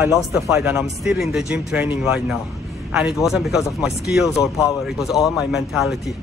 I lost the fight and I'm still in the gym training right now. And it wasn't because of my skills or power, it was all my mentality.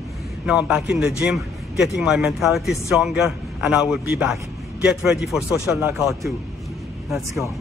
Now I'm back in the gym, getting my mentality stronger, and I will be back. Get ready for social knockout too. Let's go.